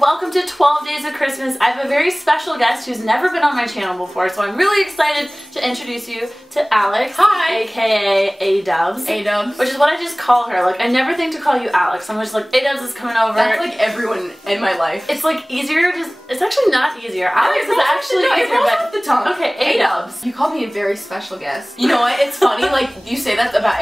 welcome to 12 Days of Christmas. I have a very special guest who's never been on my channel before, so I'm really excited to introduce you to Alyx, Hi. aka AyyDubs. AyyDubs. Which is what I just call her. Like, I never think to call you Alyx. I'm just like, AyyDubs is coming over. That's like everyone in my life. it's like easier to, it's actually not easier. Alyx it is rolls off the- actually no, it easier, but off the tongue. Okay, AyyDubs. You called me a very special guest. You know what? It's funny, like, you say that about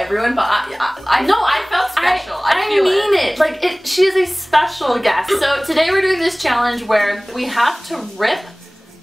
everyone, but I, I, I No, I felt special. I, I feel mean it. Like it, she is a special guest. So today we're doing this challenge where we have to rip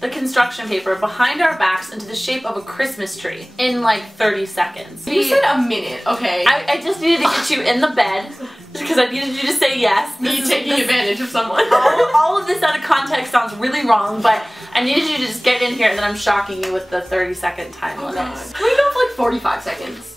the construction paper behind our backs into the shape of a Christmas tree in like 30 seconds. You said a minute, okay? I, I just needed to get you in the bed because I needed you to say yes. Me This taking this- advantage of someone. all, all of this out of context sounds really wrong, but I needed you to just get in here and then I'm shocking you with the 30 second time Oh limit. god. Can we go for like 45 seconds?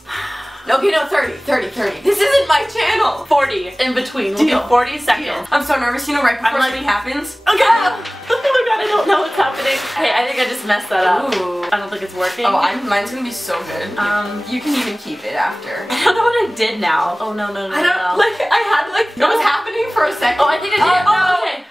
Okay, no, 30, 30, 30. This isn't my channel. 40 in between. We'll Deal. 40 seconds. I'm so nervous, you know, right before like- something happens. Okay. oh my god, I don't know what's happening. Hey, I think I just messed that up. Ooh. I don't think it's working. Oh, I'm, mine's gonna be so good. Um, you can even keep it after. I don't know what I did now. Oh no no no I don't no. like. I had like it was happening for a second. oh, I think I did. Oh, no, oh. okay.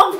Oh.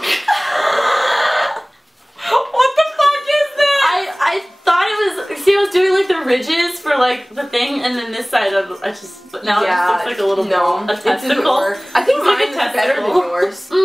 what the fuck is that? I I thought it was. See, I was doing like the ridges for like the thing, and then this side of I just. But now it just looks like a little no, a testicle. I think It's like mine is better than yours.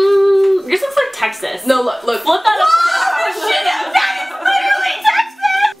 Mm, yours looks like Texas. No, look, look. Flip that Whoa, up. shit, that is literally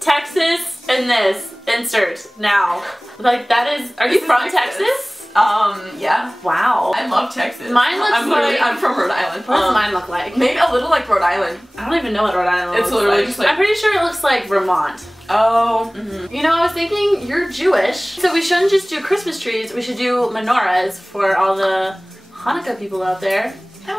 Texas. Texas and this insert now. Like that is. Are you This from Texas. Texas? Um, yeah. Wow. I love Texas. Mine looks I'm like- I'm from Rhode Island. What does Um, mine look like? Maybe a little like Rhode Island. I don't even know what Rhode Island It's looks literally like. just like- I'm pretty sure it looks like Vermont. Oh. You know, I was thinking you're Jewish, so we shouldn't just do Christmas trees. We should do menorahs for all the Hanukkah people out there. That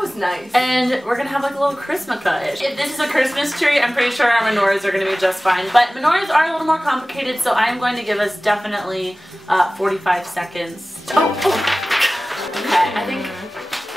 was nice. And we're gonna have like a little Christmas-ish. If this is a Christmas tree, I'm pretty sure our menorahs are gonna be just fine. But menorahs are a little more complicated, so I am going to give us definitely uh, 45 seconds. Oh, oh. Okay, I think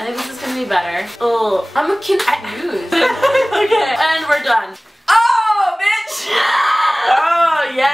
I think this is gonna be better. Oh, I'm a confused. okay, and we're done. oh, bitch!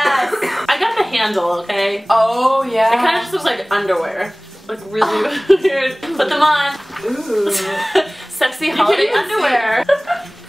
Oh yes! I got the handle, okay? Oh, yeah. It kind of just looks like underwear. Like really weird. Put them on. Ooh. Sexy holiday even underwear.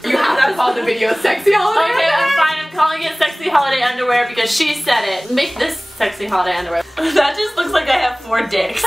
You have to call the video sexy holiday. Okay, I'm fine. I'm calling it sexy holiday underwear because she said it. Make this sexy holiday underwear. That just looks like I have four dicks.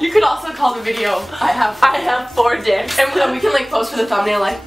You could also call the video I have I have four dicks. and then we can like post for the thumbnail like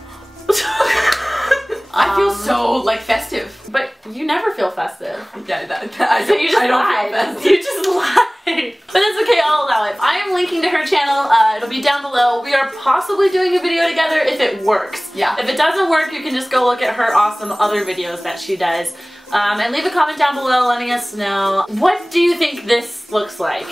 I feel Um, so like festive. But you never feel festive. Yeah, that, that- I So don't, you just I lied. feel festive. You just lied. But it's okay, I'll allow it. I am linking to her channel. Uh, it'll be down below. We are possibly doing a video together if it works. Yeah. If it doesn't work, you can just go look at her awesome other videos that she does. Um, and leave a comment down below letting us know. What do you think this looks like?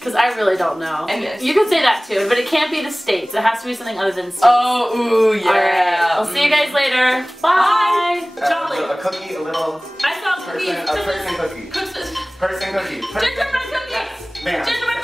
Because I really don't know. And this. You could say that too, but it can't be the states. It has to be something other than states. Oh, ooh, yeah. Alright, I'll see you guys later. Bye. Uh, Jolly. A cookie, a little I saw cookies. person, a person cookie. Person cookie. Person Gingerbread cookies. Ma'am. Gingerbread